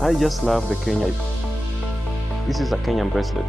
I just love the Kenya. This is a Kenyan bracelet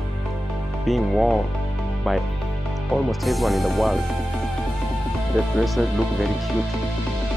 being worn by almost everyone in the world. The bracelet look very cute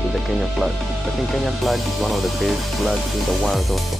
with the Kenyan flag. I think Kenyan flag is one of the best flags in the world also.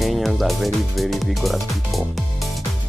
Kenyans are very, very vigorous people.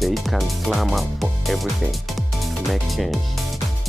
They can clamor for everything to make change.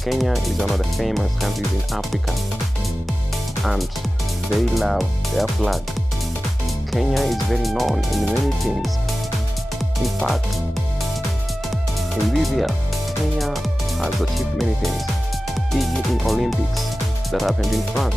Kenya is one of the famous countries in Africa and they love their flag. Kenya is very known in many things. In fact, in this year, Kenya has achieved many things, e.g. in Olympics that happened in France.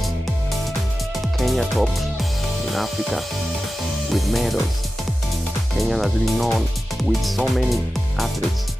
Kenya topped in Africa with medals. Kenya has been known with so many athletes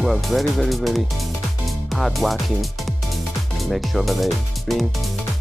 who are very, very, very hardworking to make sure that they bring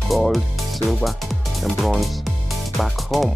gold, silver, and bronze back home.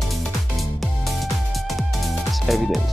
It's evident.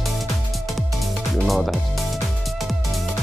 You know that.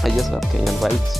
I just love Kenyan vibes.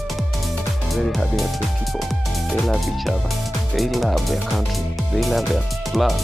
Very happy and sweet people. They love each other. They love their country. They love their flag.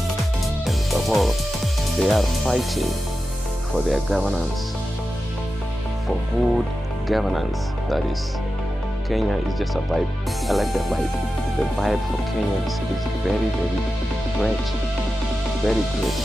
And above all, they are fighting for their governance. For good governance, that is. Kenya is just a vibe. I like the vibe. The vibe for Kenyans is very, very great. Very great.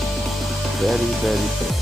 Very, very great.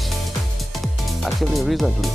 Actually, recently,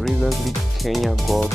recently Kenya got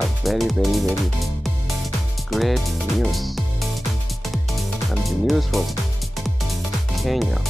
a very, very, very great news. And the news was Kenya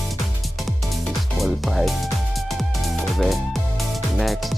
is qualified for the next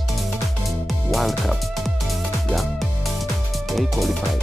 World Cup. Yeah, they qualified.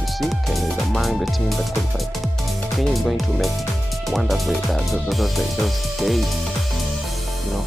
You see, Kenya is among the teams that qualified. Kenya is going to make wonders with that, those, days. You know,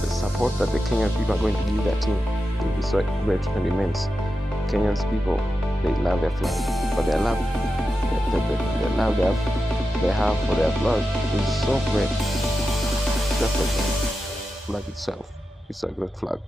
the support that the Kenyan people are going to give their team will be so great and immense. Kenyans people, they love their flag, but their love, the, the, the, the love they have, they have for their flag is so great. Just like flag itself, it's a great flag.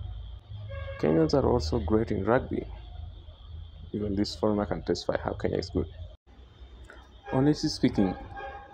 Kenyans are also great in rugby. Even this foreigner can testify how Kenya is good. Honestly speaking,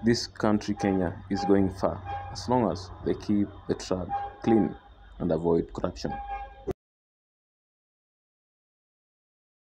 this country, Kenya, is going far as long as they keep the track clean and avoid corruption.